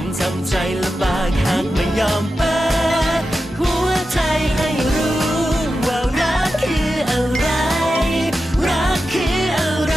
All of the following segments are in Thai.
งทำใจลำบากหากไม่ยอมเปิดหัวใจให้รู้ว่ารักคืออะไร รักคืออะไร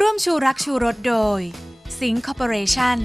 ร่วมชูรักชูรสโดย สิงคอร์ปอเรชั่น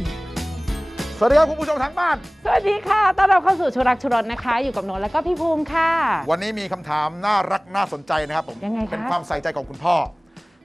สวัสดีครับคุณผู้ชมทางบ้าน สวัสดีค่ะ ต้อนรับเข้าสู่ชุรักชุรสนะคะ อยู่กับโนนแล้วก็พี่ภูมิค่ะ วันนี้มีคำถามน่ารักน่าสนใจนะครับผม ยังไงคะ เป็นความใส่ใจของคุณพ่อ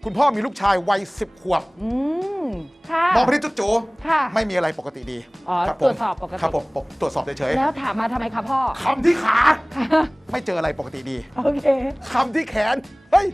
คุณพ่อมีลูกชายวัยสิบขวบอืมค่ะมองไปที่จุ๊จูค่ะ ไม่มีอะไรปกติดีอ๋อครับตรวจสอบปกติ ครับผมตรวจสอบเฉยแล้วถามมาทำไมคะพ่อ ๆคำที่ขา ไม่เจออะไรปกติดีโอเค คำที่แขน เฮ้ย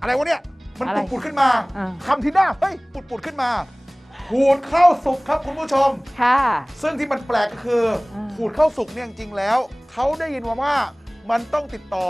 อะไรวะเนี่ย มันอะไรปุดๆขึ้นมาอ่า คำที่หน้า เฮ้ย ปุดๆขึ้นมาหูดเข้าสุกครับคุณผู้ชม ค่ะ ซึ่งที่มันแปลกก็คืออาหูดเข้าสุกเนี่ยจริงๆแล้ว เขาได้ยินมาว่ามันต้องติดต่อ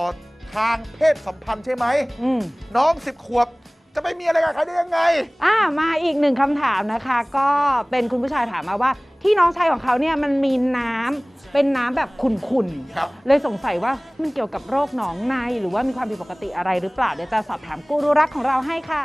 ทางเพศสัมพันธ์ใช่ไหม อืม น้องสิบขวบ จะไม่มีอะไรกับใครได้ยังไง อ่ามาอีกหนึ่งคำถามนะคะ ก็เป็นคุณผู้ชายถามมาว่า ที่น้องชายของเขาเนี่ยมันมีน้ำเป็นน้ำแบบขุ่นครับ ๆเลยสงสัยว่ามันเกี่ยวกับโรคหนองในหรือว่ามีความผิดปกติอะไรหรือเปล่าเดี๋ยวจะสอบถามกูรูรักของเราให้ค่ะ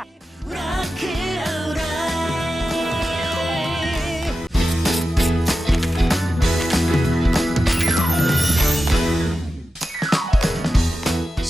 รักคืออะไร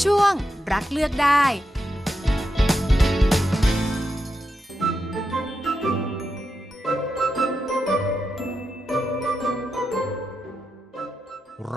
ช่วงรักเลือกได้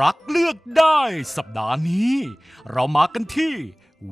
รักเลือกได้สัปดาห์นี้ เรามากันที่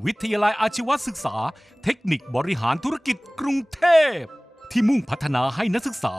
วิทยาลัยอาชีวศึกษา เทคนิคบริหารธุรกิจกรุงเทพ ที่มุ่งพัฒนาให้นักศึกษา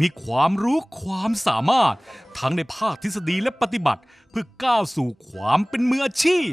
มีความรู้ความสามารถ ทั้งในภาคทฤษฎีและปฏิบัติ เพื่อก้าวสู่ความเป็นมืออาชีพ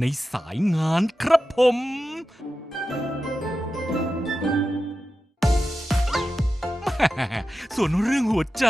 ในสายงานครับผม ส่วนเรื่องหัวใจ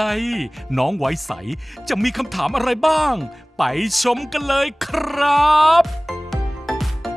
น้องไว้ใสจะมีคำถามอะไรบ้าง ไปชมกันเลยครับ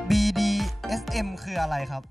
BDSM คืออะไรครับ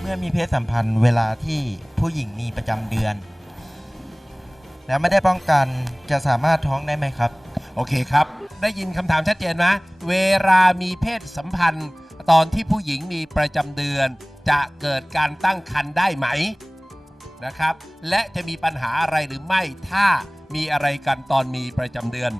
เมื่อมีเพศสัมพันธ์เวลาที่ผู้หญิงมีประจำเดือน แล้วไม่ได้ป้องกันจะสามารถท้องได้ไหมครับ โอเคครับ ได้ยินคำถามชัดเจนไหมเวลามีเพศสัมพันธ์ ตอนที่ผู้หญิงมีประจำเดือน จะเกิดการตั้งครรภ์ได้ไหมนะครับ และจะมีปัญหาอะไรหรือไม่ถ้ามีอะไรกันตอนมีประจำเดือน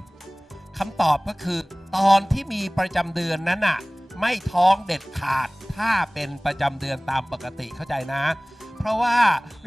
คำตอบก็คือ ตอนที่มีประจำเดือนนั้นน่ะไม่ท้องเด็ดขาดถ้าเป็นประจำเดือนตามปกติเข้าใจนะ เพราะว่า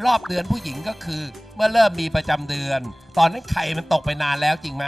รอบเดือนผู้หญิงก็คือ เมื่อเริ่มมีประจำเดือน ตอนนั้นไข่มันตกไปนานแล้วจริงไหม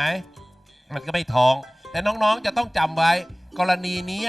มันก็ไม่ท้อง แต่น้องๆจะต้องจำไว้ กรณีนี้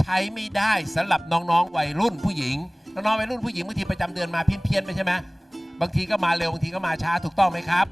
ใช้ไม่ได้สำหรับน้องๆวัยรุ่นผู้หญิงน้องๆวัยรุ่นผู้หญิงบางทีประจำเดือนมาเพี้ยนๆไปใช่ไหมบางทีก็มาเร็วบางทีก็มาช้าถูกต้องไหมครับ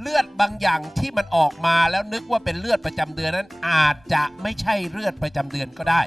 เลือดบางอย่างที่มันออกมาแล้วนึกว่าเป็นเลือดประจำเดือนนั้นอาจจะไม่ใช่เลือดประจำเดือนก็ได้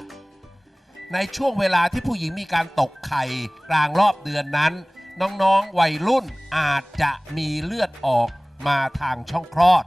ในช่วงเวลาที่ผู้หญิงมีการตกไข่กลางรอบเดือนนั้น น้องๆวัยรุ่นอาจจะมีเลือดออกมาทางช่องคลอด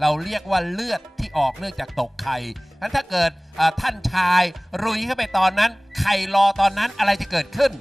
เราเรียกว่าเลือดที่ออกเนื่องจากตกไข่นั้นถ้าเกิดท่านชายรุยเข้าไปตอนนั้น ไข่รอตอนนั้นอะไรจะเกิดขึ้น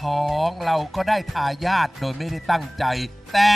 ท้องเราก็ได้ทายาทโดยไม่ได้ตั้งใจ แต่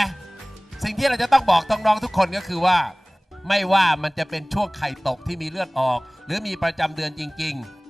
สิ่งที่เราจะต้องบอกน้องๆทุกคนก็คือว่า ไม่ว่ามันจะเป็นช่วงไข่ตกที่มีเลือดออก หรือมีประจำเดือนจริง ๆ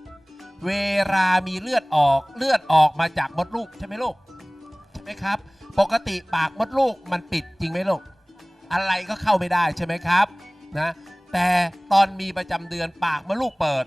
เวลามีเลือดออกเลือดออกมาจากมดลูกใช่ไหมลูกใช่ไหมครับ ปกติปากมดลูกมันปิดจริงไหมลูกอะไรก็เข้าไม่ได้ใช่ไหมครับนะแต่ตอนมีประจำเดือนปากมดลูกเปิด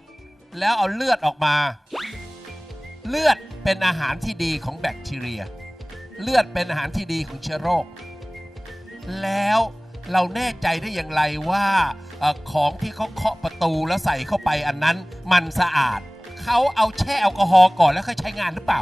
แล้วเอาเลือดออกมา เลือดเป็นอาหารที่ดีของแบคทีเรีย เลือดเป็นอาหารที่ดีของเชื้อโรค แล้วเราแน่ใจได้อย่างไรว่าของที่เขาเคาะประตูแล้วใส่เข้าไปอันนั้นมันสะอาด เขาเอาแช่แอลกอฮอล์ก่อนแล้วค่อยใช้งานหรือเปล่า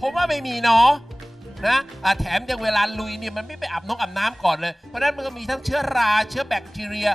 ผมว่าไม่มีเนาะนะะแถมยังเวลาลุยเนี่ยมันไม่ไปอาบน้องอาบน้ำก่อนเลย เพราะฉะนั้นมันก็มีทั้งเชื้อราเชื้อแบคทีเรีย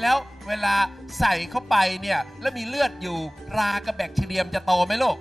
แล้วเวลาใส่เข้าไปเนี่ยแล้วมีเลือดอยู่รากับแบคทีเรียมจะโตไหมลูก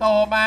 โตไหม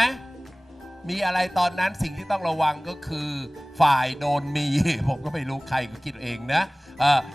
มีอะไรตอนนั้นสิ่งที่ต้องระวังก็คือฝ่ายโดนมี ผมก็ไม่รู้ใครก็คิดเองนะ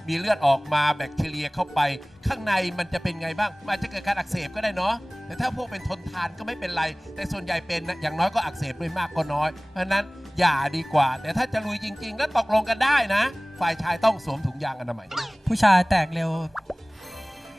มีเลือดออกมาแบคทีเรียเข้าไป ข้างในมันจะเป็นไงบ้างมันอาจจะเกิดการอักเสบก็ได้เนาะแต่ถ้าพวกเป็นทนทานก็ไม่เป็นไร แต่ส่วนใหญ่เป็นนะอย่างน้อยก็อักเสบด้วยมากก็น้อย เพราะฉะนั้นอย่าดีกว่า แต่ถ้าจะลุยจริงๆก็ตกลงกันได้นะ ฝ่ายชายต้องสวมถุงยางอนามัยผู้ชายแตกเร็ว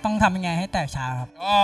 ต้องทำยังไงให้แตกช้าครับอ๋อ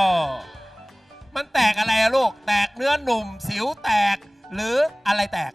มันแตกอะไรอะลูก แตกเนื้อหนุ่ม สิวแตก หรืออะไรแตก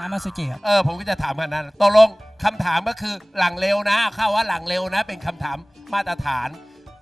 น้ำมาสุจิครับ เออผมก็จะถามกันนั้นตกลงคำถามก็คือหลังเร็วนะเอาเข้าว่าหลังเร็วนะ เป็นคำถามมาตรฐาน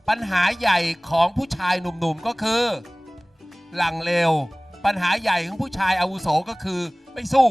ปัญหาใหญ่ของผู้ชายหนุ่มๆก็คือ หลังเร็ว ปัญหาใหญ่ของผู้ชายอาวุโสก็คือไม่สู้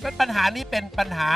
เป็นปัญหานี้เป็นปัญหา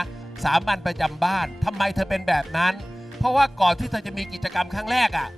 สามัญประจำบ้านทำไมเธอเป็นแบบนั้น เพราะว่าก่อนที่เธอจะมีกิจกรรมครั้งแรกอะ่ะ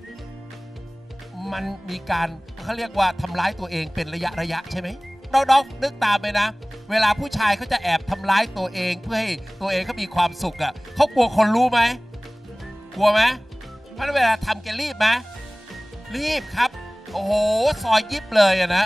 มันมีการเขาเรียกว่าทำร้ายตัวเองเป็นระยะระยะใช่ไหม น้องๆนึกตามไปนะ เวลาผู้ชายเขาจะแอบทำร้ายตัวเองเพื่อให้ตัวเองเขามีความสุขอะ่ะเขากลัวคนรู้ไหมกลัวไหมเพราะนั้นเวลาทำแกรีบไหมรีบครับ โอ้โหซอยยิบเลยอะนะ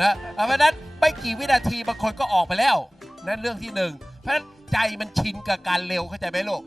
นะเพราะนั้นไม่กี่วินาทีบางคนก็ออกไปแล้วนั่นเรื่องที่หนึ่งเพราะฉะนั้นใจมันชินกับการเร็วเข้าใจไหมลูก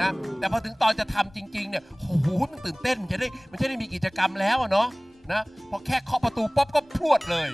นะแต่พอถึงตอนจะทำจริง ๆเนี่ยโอ้โหมันตื่นเต้นมันจะได้มันจะได้มีกิจกรรมแล้วเนาะนะพอแค่เคาะประตูป๊อบก็พรวดเลย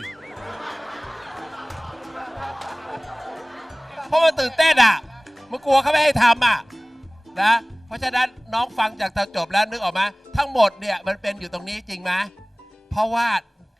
เพราะมันตื่นเต้นอะ มันกลัวเขาไม่ให้ทำอะนะ เพราะฉะนั้นน้องฟังจากตอนจบแล้วนึกออกไหมทั้งหมดเนี่ยมันเป็นอยู่ตรงนี้จริงไหมเพราะว่า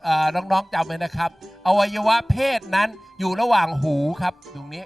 เอ่อน้องๆจำไว้นะครับ อวัยวะเพศนั้นอยู่ระหว่างหูครับตรงนี้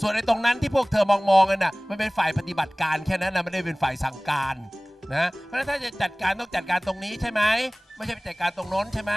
ส่วนในตรงนั้นที่พวกเธอมองมองๆกันน่ะมันเป็นฝ่ายปฏิบัติการแค่นั้นนะไม่ได้เป็นฝ่ายสั่งการนะเพราะฉะนั้นถ้าจะจัดการต้องจัดการตรงนี้ใช่ไหมไม่ใช่ไปจัดการตรงโน้นใช่ไหม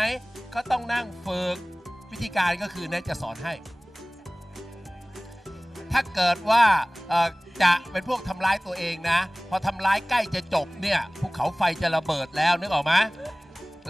ก็ต้องนั่งฝึกวิธีการก็คือนยจะสอนให้ ถ้าเกิดว่าเอ่อจะเป็นพวกทำร้ายตัวเองนะ พอทำร้ายใกล้จะจบเนี่ยภูเขาไฟจะระเบิดแล้วนึกออกไหม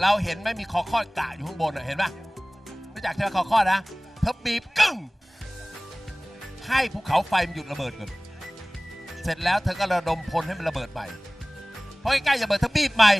เราเห็นไหม่มีคอคอดกะอยู่ข้างบนอะเห็นปะรู้จักใช่ไหมคอคอดนะเธอบีบกึ้งให้ภูเขาไฟมันหยุดระเบิดก่อนเสร็จแล้วเธอก็ระดมพลให้มันระเบิดใหม่เพราะใกล้ๆจะระเบิดเธอบีบใหม่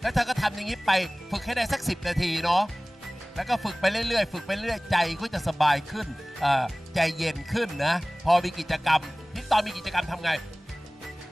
แล้วเธอก็ทำอย่างนี้ไปฝึกให้ได้สัก10นาทีเนาะ แล้วก็ฝึกไปเรื่อยๆ ฝึกไปเรื่อยใจก็จะสบายขึ้นอ่อใจเย็นขึ้นนะพอมีกิจกรรมที่ตอนมีกิจกรรมทำไง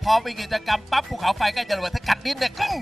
พอมีกิจกรรมปั๊บภูเขาไฟใกล้จะระเบิดถ้ากัดลิ้นเนี่ยกึ้ง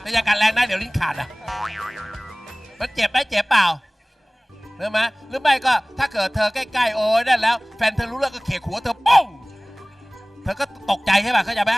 แต่อย่ากัดแรงนะเดี๋ยวลิ้นขาดอะมันเจ็บไหมเจ็บเปล่าหรือไหมหรือไม่ก็ถ้าเกิดเธอใกล้ๆโอ้ยนั่นแล้ว แฟนเธอรู้เรื่องก็เขกหัวเธอป้องเธอก็ตกใจใช่ป่ะเข้าใจไหม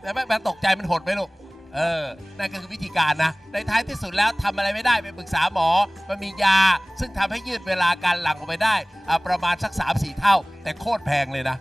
แต่ไม่แบบตกใจมันหดไหมลูก เออนั่นก็คือวิธีการนะ ในท้ายที่สุดแล้วทำอะไรไม่ได้ไปปรึกษาหมอ มันมียา ซึ่งทำให้ยืดเวลาการหลังออกไปได้อะประมาณสัก3-4เท่า แต่โคตรแพงเลยนะ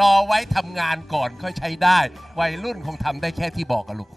รอไว้ทำงานก่อนค่อยใช้ได้ วัยรุ่นคงทำได้แค่ที่บอกกับลูก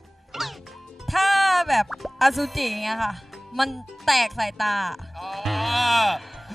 ถ้าแบบอสุจิอย่างเงี้ยค่ะ มันแตกใส่ตาอ๋อ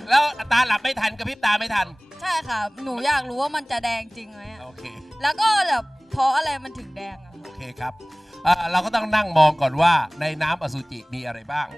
แล้วตาหลับไม่ทันกระพริบตาไม่ทัน ใช่ค่ะ หนูอยากรู้ว่ามันจะแดงจริงไหมอะโอเค แล้วก็แบบเพราะอะไรมันถึงแดงอะโอเคครับเอ่อเราก็ต้องนั่งมองก่อนว่าในน้ำอสุจิมีอะไรบ้าง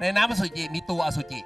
ในน้ำอสุจิมีตัวอสุจิ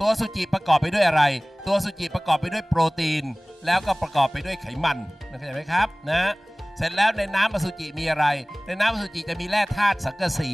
ตัวอสุจิประกอบไปด้วยอะไร ตัวอสุจิประกอบไปด้วยโปรตีน แล้วก็ประกอบไปด้วยไขมันนะเข้าใจไหมครับนะ เสร็จแล้วในน้ำอสุจิมีอะไร ในน้ำอสุจิจะมีแร่ธาตุสังกะสี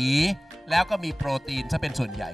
แล้วก็มีโปรตีนซะเป็นส่วนใหญ่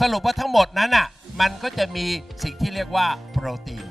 สรุปว่าทั้งหมดนั้นอะมันก็จะมีสิ่งที่เรียกว่าโปรตีน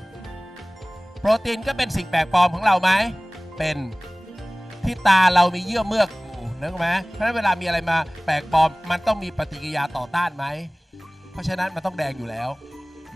โปรตีนก็เป็นสิ่งแปลกปลอมของเราไหมเป็น ที่ตาเรามีเยื่อเมือกอยู่นึกไหมเพราะฉะนั้นเวลามีอะไรมาแปลกปลอมมันต้องมีปฏิกิริยาต่อต้านไหม เพราะฉะนั้นมันต้องแดงอยู่แล้ว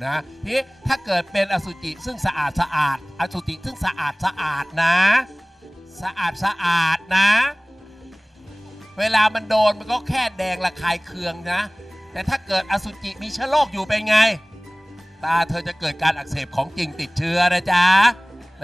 นะทีนี้ถ้าเกิดเป็นอสุจิซึ่งสะอาดสะอาด อสุจิซึ่งสะอาดสะอาดนะ สะอาดสะอาดนะ เวลามันโดนมันก็แค่แดงระคายเคืองนะ แต่ถ้าเกิดอสุจิมีเชื้อโรคอยู่เป็นไง ตาเธอจะเกิดการอักเสบของจริงติดเชื้อนะจ๊ะ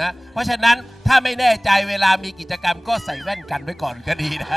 นะเพราะฉะนั้น ถ้าไม่แน่ใจเวลามีกิจกรรมก็ใส่แว่นกันไว้ก่อนก็ดีนะ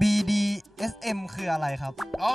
BDSM คืออะไรครับ อ๋อ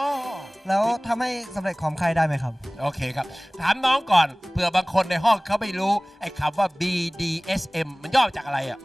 แล้วทำให้สำเร็จความใครได้ไหมครับ โอเคครับ ถามน้องก่อนเผื่อบางคนในห้องเขาไม่รู้ ไอ้คำว่า BDSM มันย่อมาจากอะไรอะ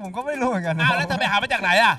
ผมก็ไม่รู้เหมือนกันอ้าวแล้วเธอไปหามาจากไหนอะ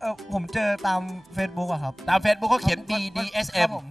เออผมเจอตาม Facebook อะครับ ตาม Facebook เขาเขียน ครับ BDSM ผม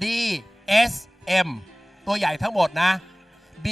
BDSM ตัวใหญ่ทั้งหมดนะ B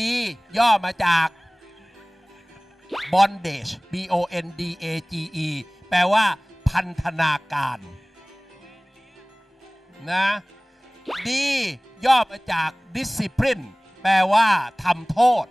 ย่อมาจาก bondage B O N D A G E แปลว่าพันธนาการนะ D ย่อมาจาก discipline แปลว่าทำโทษ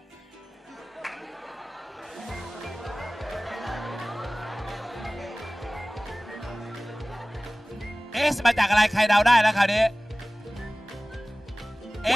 S มาจากอะไรใครเดาได้แล้วคราวนี้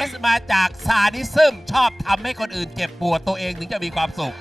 S มาจากซาดิซึมชอบทำให้คนอื่นเจ็บปวดตัวเองถึงจะมีความสุข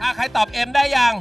อะ ใครตอบ M ได้ยัง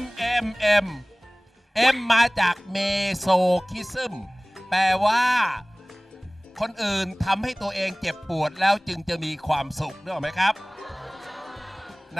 M M M M มาจากเมโซคิซึมแปลว่าคนอื่นทำให้ตัวเองเจ็บปวดแล้วจึงจะมีความสุขนึกออกไหมครับ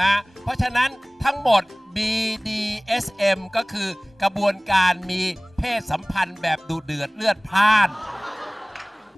นะ เพราะฉะนั้นทั้งหมด BDSM ก็คือกระบวนการมีเพศสัมพันธ์แบบดูเดือดเลือดพล่าน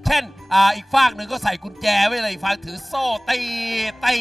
เช่นออีกฝากหนึ่งก็ใส่กุญแจไว้เลยอีกฝากถือโซ่ตีตี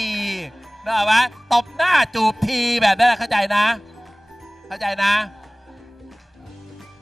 นึกออกไหมตบหน้าจูบทีแบบนั้นเข้าใจนะ เข้าใจนะ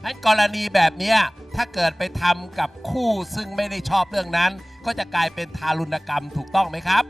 งั้นกรณีแบบนี้ถ้าเกิดไปทำกับคู่ซึ่งไม่ได้ชอบเรื่องนั้น ก็จะกลายเป็นทารุณกรรมถูกต้องไหมครับ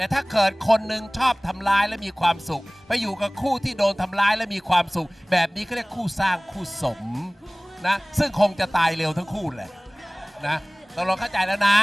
แต่ถ้าเกิดคนหนึ่งชอบทำร้ายและมีความสุข ไปอยู่กับคู่ที่โดนทำร้ายและมีความสุข แบบนี้เขาเรียกคู่สร้างคู่สมนะซึ่งคงจะตายเร็วทั้งคู่แหละนะตกลงเข้าใจแล้วนะ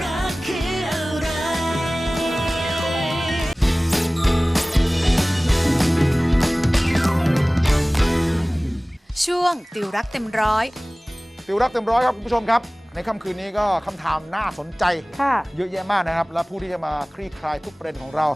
รักคืออะไรช่วงติวรักเต็มร้อย ติวรักเต็มร้อยครับคุณผู้ชมครับ ในค่ำคืนนี้ก็คำถามน่าสนใจ ค่ะ เยอะแยะมากนะครับ และผู้ที่จะมาคลี่คลายทุกประเด็นของเรา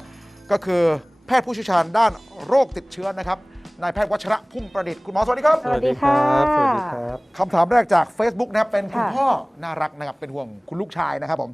ก็คือแพทย์ผู้เชี่ยวชาญด้านโรคติดเชื้อนะครับนายแพทย์วัชระพุ่มประดิษฐ์คุณหมอสวัสดีครับสวัสดีค่ะสวัสดีครับคำถามแรกจาก Facebook นะครับเป็นคุณค่ะ พ่อน่ารักนะครับเป็นห่วงคุณลูกชายนะครับผม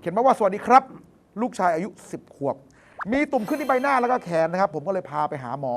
เขียนมาว่าสวัสดีครับ ลูกชายอายุ 10 ขวบ มีตุ่มขึ้นที่ใบหน้าแล้วก็แขนนะครับ ผมก็เลยพาไปหาหมอ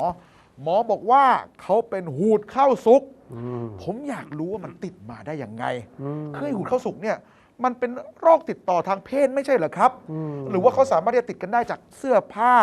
หมอบอกว่าเขาเป็นหูดเข้าซุก ผมอยากรู้ว่ามันติดมาได้ยังไงคือไอ้หูดเข้าสุกเนี่ย มันเป็นโรคติดต่อทางเพศไม่ใช่เหรอครับ หรือว่าเขาสามารถที่จะติดกันได้จากเสื้อผ้า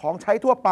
ของใช้ทั่วไป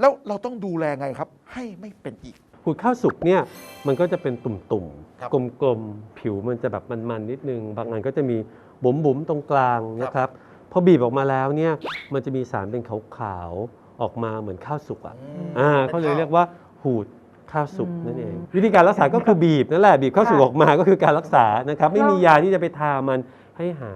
แล้วเราต้องดูแลไงครับ ให้ไม่เป็นอีกหูดข้าวสุกเนี่ยมันก็จะเป็นตุ่มครับๆกลมๆ ผิวมันจะแบบมันๆ นิดนึง บางอันก็จะมีบุ๋มๆ ตรงกลางนะครับ พอบีบออกมาแล้วเนี่ยมันจะมีสารเป็นขาวๆ ออกมาเหมือนข้าวสุกอะมอ่าเขาเลยเรียกว่าหูด ข้าวสุกนั่นเอง วิธีการรักษาก็คือบีบนั่นแหละบีบข้าวสุกค่ะออกมาก็คือการรักษานะครับไม่มียาที่จะไปทามันให้หา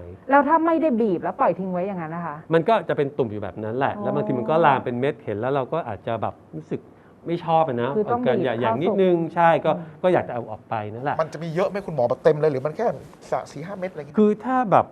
ย แล้วถ้าไม่ได้บีบแล้วปล่อยทิ้งไว้อย่างนั้นนะคะ มันก็จะเป็นตุ่มอยู่แบบนั้นแหละอ๋อแล้วบางทีมันก็ลามเป็นเม็ดเห็นแล้วเราก็อาจจะแบบรู้สึกไม่ชอบอะนะคือต้องเกินบีบอย่าอย่างเข้านิดสู่นึงใช่ก็อืมก็อยากจะเอาออกไปนั่นแหละมันจะมีเยอะไหมคุณหมอแบบเต็มเลยหรือมันแค่สสี่ห้าเม็ดอะไรอย่างเงี้ยคือถ้าแบบ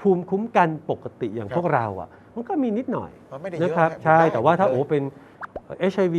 ภูมิคุ้มกันปกติอย่างครับพวกเราอะ มันก็มีนิดหน่อยมันไม่ได้เยนะอะครับนะใช่ได้แต่ว่าถ้าเลยโอ้เป็น HIV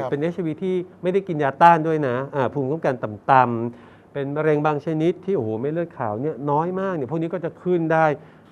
ครับ เป็น HIV ที่ไม่ได้กินยาต้านด้วยนะอ่าภูมิคุ้มกันต่ำๆเป็นมะเร็งบางชนิดที่โอ้โหไม่เลือดขาวเนี่ยน้อยมากเนี่ยพวกนี้ก็จะขึ้นได้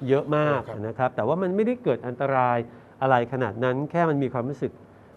เยอะมากนะครับ แต่ว่ามันไม่ได้เกิดอันตรายอะไรขนาดนั้น แค่มันมีความรู้สึก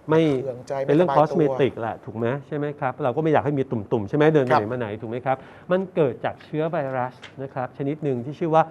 ไม่ เครื่องใจไม่เป็นเรื่องสคบาอยสตัวเมติกแหละถูกไหมใช่ไหมครับ เราก็ไม่อยากให้มีตุ่มๆ ใช่ไหมเดินไปครับไหนมาไหน ถูกไหมครับ มันเกิดจากเชื้อไวรัสนะครับ ชนิดหนึ่งที่ชื่อว่า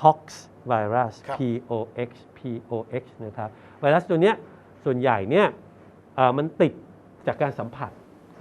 pox virus ครับ p o x p o x นะครับไวรัสตัวเนี้ยส่วนใหญ่เนี่ยเอ่อมันติดจากการสัมผัส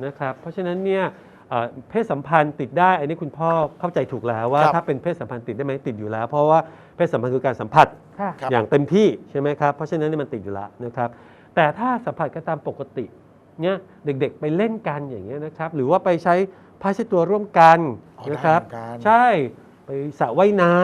นะครับเพราะฉะนั้นเนี่ยเอ่อเพศสัมพันธ์ติดได้ อันนี้คุณพ่อเข้าใจถูกแล้วว่า ครับ ถ้าเป็นเพศสัมพันธ์ติดได้ไหมติดอยู่แล้ว เพราะว่าเพศสัมพันธ์คือการสัมผัส ค่ะ ครับ อย่างเต็มที่ใช่ไหมครับ เพราะฉะนั้นเนยมันติดอยู่แล้วนะครับ แต่ถ้าสัมผัสกันตามปกติเนี่ยเด็กๆไปเล่นกันอย่างเงี้ยนะครับ หรือว่าไปใช้ผ้าเช็ดตัวร่วมกันอ๋อนะครับได้เหมือนกัน ใช่ ไปสระว่ายน้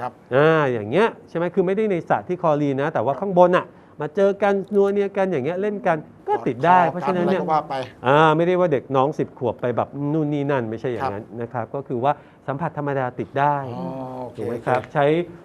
ครับำอ่าอย่างเงี้ยใช่ไหมคือไม่ได้ในสระที่คลอรีนนะ แต่ว่าข้างบนอะ มาเจอกันนัวเนียกันอย่างเงี้ยเล่นกันก็ติดได้ เพราะฉะนั้นเนี่ยก็ว่าไปอ่าไม่ได้ว่าเด็กน้อง10ขวบไปแบบนู่นนี่นั่นไม่ใช่อย่างนั้นนะครับ ก็คือว่าสัมผัสธรรมดาติดได้อ๋อโอเคถูกไหมโอเคครับใช้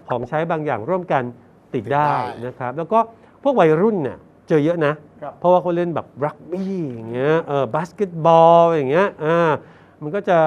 ของใช้บางอย่างร่วมกันติดได้ติดได้นะครับ แล้วก็พวกวัยรุ่นเนี่ยเจอเยอะนะครับเพราะว่าเขาเล่นแบบรักบี้อย่างเงี้ยเออบาสเกตบอลอย่างเงี้ยอ่ามันก็จะ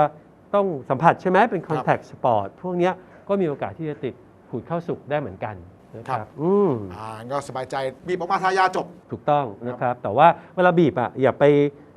ต้องสัมผัสใช่ไหมเป็นคอนแทคสปอร์ตพวกเนี้ยก็มีโอกาสที่จะติดหูดเข้าสุกได้เหมือนกันนะครับอืมอ่าก็สบายใจบีบออกมาทายาจบ ถูกต้องนะครับ แต่ว่าเวลาบีบอะอย่าไป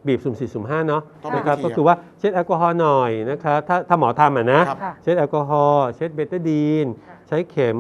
บีบสุ่มสี่สุ่มห้าเนาะต้องมีนะครับวิธีก็คือว่าเช็ดแอลกอฮอล์หน่อยนะครับถ้าถ้าหมอทำอะนะครับค่ะเช็ดแอลกอฮอล์เช็ดเบตาดีน ใช้เข็ม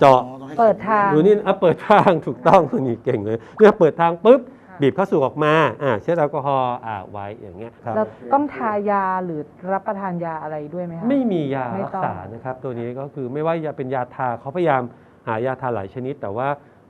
เจาะเปิดทางดูนี่อะเปิดทางถูกต้องนี่เก่งเลยเนี่ยเปิดทางปุ๊บ บีบเข้าสู่ออกมาอ่าเช็ดแอลกอฮอล์อ่าไว้อย่างเงี้ยครับ แล้วต้องทายาหรือรับประทานยาอะไรด้วยไหมคะ ไม่มียาไม่รักต้อง ษานะครับ ตัวนี้ก็คือไม่ว่าจะเป็นยาทาเขาพยายามหายาทาหลายชนิด แต่ว่า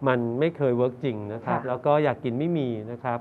มันไม่เคยเวิร์กจริงนะครับแล้วก็อยากกินไม่มีนะครับ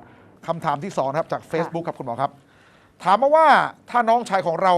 คำถามที่สองนะครับจาก Facebook ครับคุณหมอครับ ถามมาว่าถ้าน้องชายของเรา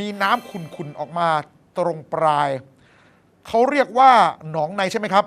มีน้ำขุ่นๆออกมาตรงปลาย เขาเรียกว่าหนองในใช่ไหมครับ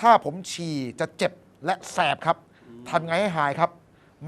ถ้าผมฉี่จะเจ็บและแสบครับ ทำไงให้หายครับ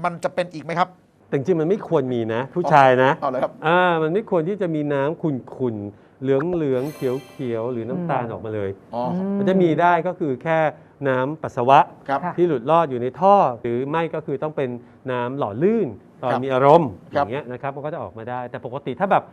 มันจะเป็นอีกไหมครับ แต่จริงๆมันไม่ควรมีนะ ผู้ชายนะเอาเลยครับ อ่ามันไม่ควรที่จะมีน้ำขุ่นๆเหลืองเหลืองๆเขียวเขียวๆหรือน้ำตาลออกมาเลย อ๋อมันจะมีได้ก็คือแค่น้ำปัสสาวะ ครับที่หลุดลอดอยู่ในท่อ หรือไม่ก็คือต้องเป็นน้ำหล่อลื่นตอนครับมีอารมณ์อครับย่างเงี้ยนะครับมันก็จะออกมาได้ แต่ปกติถ้าแบบ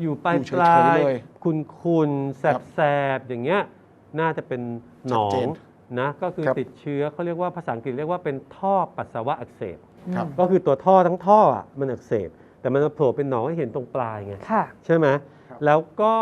อยู่ปลายอยู่เฉปยๆลายเลยคุณคุณแสบแสบๆอย่างเงี้ยน่าจะเป็นหนอชัดเจงน นะก็คือครับติดเชื้อเขาเรียกว่าภาษาอังกฤษเรียกว่าเป็นท่อปัสสาวะอักเสบ ครับ ก็คือตัวท่อทั้งท่ออะมันอักเสบ แต่มันมาโผล่เป็นหนองให้เห็นตรงปลายไง ค่ะ ใช่ไหม ครับ แล้วก็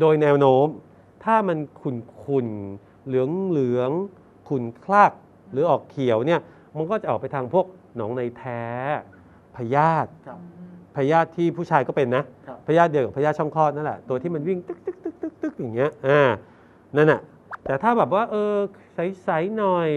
โดยแนวโน้ม ถ้ามันขุ่นขุนๆเหลืองเหลืองขุ่นคลัก หรือออกเขียวเนี่ย มันก็จะออกไปทางพวกหนองในแท้ พยาธิ ครับ พยาธิที่ผู้ชายก็เป็นนะ ครับ พยาธิเดียวกับพยาธิช่องคลอดนั่นแหละ ตัวที่มันวิ่งตึกตึกตึกตึกตึกอย่างเงี้ย อ่า นั่นน่ะ แต่ถ้าแบบว่าเออใสๆหน่อย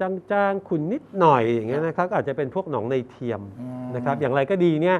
จางๆขุ่นนิดหน่อยอย่างเงี้ยนะครับก็อาจจะเป็นพวกหนองในเทียมอืมนะครับอย่างไรก็ดีเนี่ย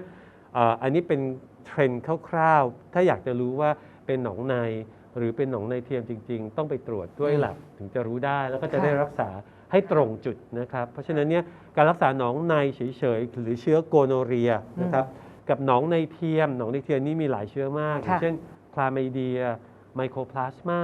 เอ่ออันนี้เป็นเทรนด์คร่าวๆ ถ้าอยากจะรู้ว่าเป็นหนองในหรือเป็นหนองในเทียมจริง ๆ ต้องไปตรวจด้วยแลบถึงจะรู้ได้แล้วก็จะได้รักษาให้ตรงจุดนะครับ เพราะฉะนั้นเนี่ยการรักษาหนองในเฉยๆหรือเชื้อโกโนเรียนะครับกับหนองในเทียมหนองในเทียมนี่มีหลายเชื้อมากอย่างค่ะเช่นคลาไมเดียไมโครพลาสมา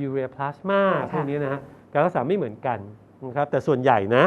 ยูเรียพลาสมาค่ะพวกนี้นะฮะการรักษาไม่เหมือนกันนะครับแต่ส่วนใหญ่นะ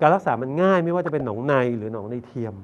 การรักษามันง่ายไม่ว่าจะเป็นหนองในหรือหนองในเทียม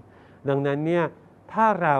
ดังนั้นเนี่ยถ้าเรา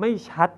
ไม่ชัด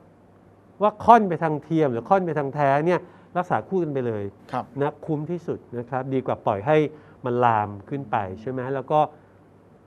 ว่าค่อนไปทางเทียม หรือค่อนไปทางแท้เนี่ยรักษาคู่กันไปเลยครับนะคุ้มที่สุดนะครับ ดีกว่าปล่อยให้มันลามขึ้นไปใช่ไหมแล้วก็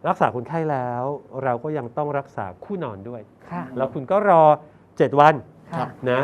รักษาคนไข้แล้ว เราก็ยังต้องรักษาคู่นอนด้วยค่ะแล้วคุณก็รอ 7 วันค่ะนะ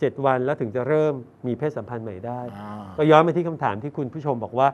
7 วันแล้วถึงจะเริ่มมีเพศสัมพันธ์ใหม่ได้ อ่าก็ย้อนไปที่คำถามที่คุณผู้ชมบอกว่า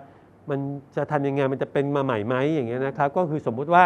มันจะทำยังไงมันจะเป็นมาใหม่ไหมอย่างเงี้ยนะครับ ก็คือสมมุติว่า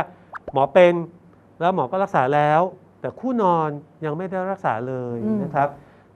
หมอเป็นแล้วหมอก็รักษาแล้ว แต่คู่นอนยังไม่ได้รักษาเลยอืมนะครับ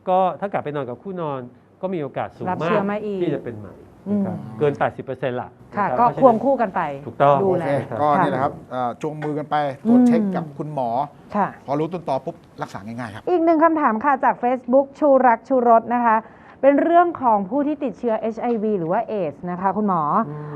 ก็ถ้ากลับไปนอนกับคู่นอนก็มีโอกาสสูงรับมาเชื้กอมาอีก ที่จะเป็นใหม่ นะครับอืม เกิน 80%ละค่ะนรับก็เพราะฉะนั้นควงคู่กันไปถูกต้องดูโอแล เคครับ ก็ค่ะนี่แหละครับเอ่อจูงมือกันไปตรวจเช็คอืมกับคุณหมอ ค่ะ พอรู้ต้นตอปุ๊บรักษาง่ายๆครับ อีกหนึ่งคำถามค่ะจาก Facebook ชูรักชูรสนะคะ เป็นเรื่องของผู้ที่ติดเชื้อ HIV หรือว่าเอสนะคะ คุณหมอ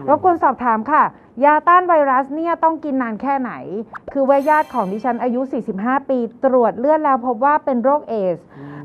อรบกวนสอบถามค่ะ ยาต้านไวรัสเนี่ยต้องกินนานแค่ไหน คือว่าญาติของดิฉันอายุ 45 ปี ตรวจเลือดแล้วพบว่าเป็นโรคเอส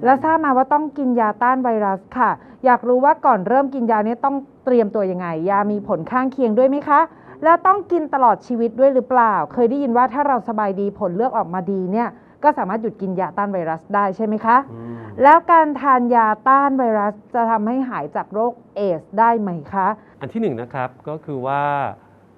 และทราบมาว่าต้องกินยาต้านไวรัสค่ะ อยากรู้ว่าก่อนเริ่มกินยาเนี้ต้องเตรียมตัวยังไง ยามีผลข้างเคียงด้วยไหมคะ แล้วต้องกินตลอดชีวิตด้วยหรือเปล่า เคยได้ยินว่าถ้าเราสบายดีผลเลือกออกมาดีเนี่ยก็สามารถหยุดกินยาต้านไวรัสได้ใช่ไหมคะอืมแล้วการทานยาต้านไวรัสจะทำให้หายจากโรคเอสได้ไหมคะ อันที่หนึ่งนะครับก็คือว่า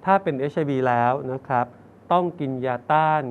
ถ้าเป็น HIV แล้วนะครับ ต้องกินยาต้าน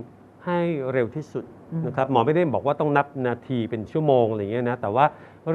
ให้เร็วที่สุดอืมนะครับหมอไม่ได้บอกว่าต้องนับนาทีเป็นชั่วโมงอะไรอย่างเงี้ยนะแต่ว่า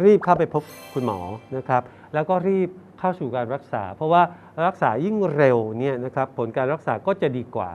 รีบเข้าไปพบคุณหมอนะครับ แล้วก็รีบเข้าสู่การรักษา เพราะว่ารักษายิ่งเร็วเนี่ยนะครับผลการรักษาก็จะดีกว่า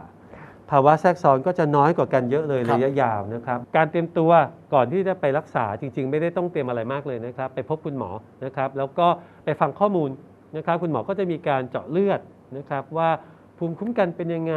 ภาวะแทรกซ้อนก็จะน้อยกว่ากันเยอะเลยครับ ระยะยาวนะครับ การเตรียมตัวก่อนที่จะไปรักษาจริง ๆ ไม่ได้ต้องเตรียมอะไรมากเลยนะครับ ไปพบคุณหมอนะครับ แล้วก็ไปฟังข้อมูลนะครับ คุณหมอก็จะมีการเจาะเลือดนะครับว่าภูมิคุ้มกันเป็นยังไง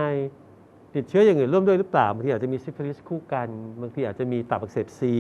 ติดเชื้ออย่างอื่นร่วมด้วยหรือเปล่าบางทีอาจจะมีซิฟิลิสคู่กันบางทีอาจจะมีตับอักเสบซี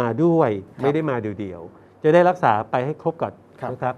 มาด้วยครับไม่ได้มาเดียวๆจะได้รักษาไปให้ครบก่อนครับนะครับ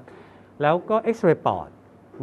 แล้วก็เอ็กซเรย์ปอด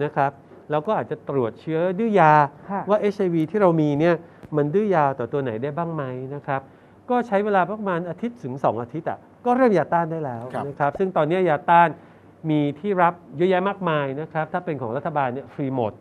นะครับแล้วก็อาจจะตรวจเชื้อดื้อยาค่ะว่า HIV ที่เรามีเนี่ยมันดื้อยาต่อตัวไหนได้บ้างไหมนะครับ ก็ใช้เวลาประมาณอาทิตย์ถึง 2 อาทิตย์อะก็เริ่มยาต้านได้แล้วครับนะครับ ซึ่งตอนนี้ยาต้านมีที่รับเยอะแยะมากมายนะครับ ถ้าเป็นของรัฐบาลเนี่ยฟรีหมด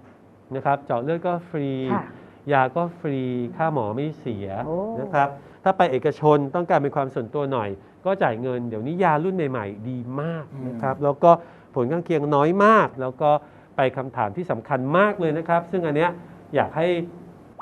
นะครับ เจาะเลือดก็ฟรีค่ะ ยาก็ฟรีค่าหมอไม่เสียโอ้ นะครับ ถ้าไปเอกชนต้องการเป็นความส่วนตัวหน่อย ก็จ่ายเงิน เดี๋ยวนี้ยารุ่นใหม่ ๆ ดีมากนะครับ แล้วก็ผลข้างเคียงน้อยมาก แล้วก็ไปคำถามที่สำคัญมากเลยนะครับ ซึ่งอันเนี้ยอยากให้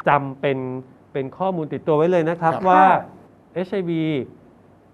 จำเป็นเป็นข้อมูลติดตัวไว้เลยนะครับครับว่า HIV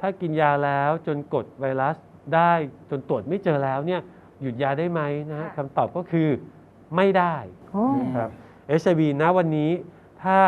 ถ้ากินยาแล้วจนกดไวรัสได้จนตรวจไม่เจอแล้วเนี่ยหยุดยาได้ไหมนะฮะค่ะ คำตอบก็คือไม่ได้ โอ้ นะครับ HIV ณวันนี้ถ้า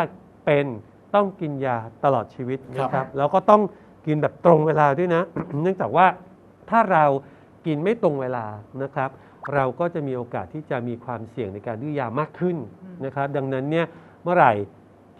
เป็นต้องกินยาตลอดชีวิตนะครับแล้วก็ต้องกินแบบตรงเวลาด้วยนะ เนื่องจากว่าถ้าเรากินไม่ตรงเวลานะครับ เราก็จะมีโอกาสที่จะมีความเสี่ยงในการดื้อยามากขึ้นนะครับ ดังนั้นเนี่ยเมื่อไหร่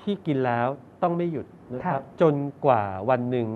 ที่กินแล้วต้องไม่หยุดนะครับ จนกว่าวันหนึ่ง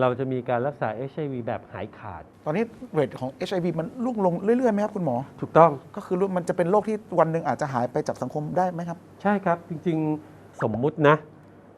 เราจะมีการรักษา HIV แบบหายขาด ตอนนี้เรทของ HIV มันลุ่งลงเรื่อยๆไหมครับคุณหมอ ถูกต้องก็คือมันจะเป็นโรคที่วันหนึ่งอาจจะหายไปจากสังคมได้ไหมครับ ใช่ครับ จริงๆสมมุตินะ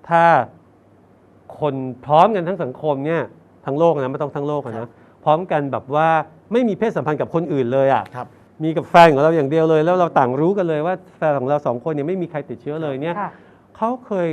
ถ้าคนพร้อมกันทั้งสังคมเนี่ยทั้งโลกนะไม่ต้องทั้งโลกอะนะพร้อมกันแบบว่าไม่มีเพศสัมพันธ์กับคนอื่นเลยอะ่ะครับ มีกับแฟนของเราอย่างเดียวเลย แล้วเราต่างรู้กันเลยว่าแฟนของเราสองคนเนี่ยไม่มีใครติดเชื้อเลยเนี่ยค่ะ เขาเคย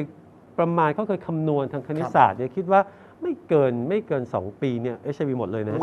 ประมาณเขาเคยคำนวณทางคณิตศาสตร์เนี่ยคิดว่า ไม่เกินไม่เกิน 2 ปีเนี่ยเอชหมดเลยนะ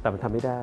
แต่มันทำไม่ได้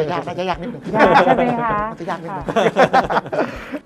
จะยากนะจะยากนิดหนึ่งยากใช่ไหมคะ จะยากนิดหนึ่งค่ะ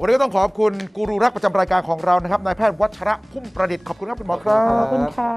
วันนี้ก็ต้องขอบคุณกูรูรักประจำรายการของเรานะครับนายแพทย์วัชระพุ่มประดิษฐ์ขอบคุณครับคุณหมอครับขอบคุณค่ะ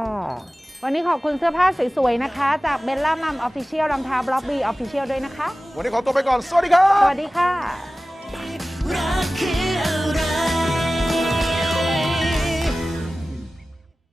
วันนี้ขอบคุณเสื้อผ้าสวยๆนะคะ จากเบลล่ามัมออฟฟิเชียลรองเท้าบล็อบบี้ออฟฟิเชียลด้วยนะคะ วันนี้ขอตัวไปก่อน สวัสดีครับสวัสดีค่ะ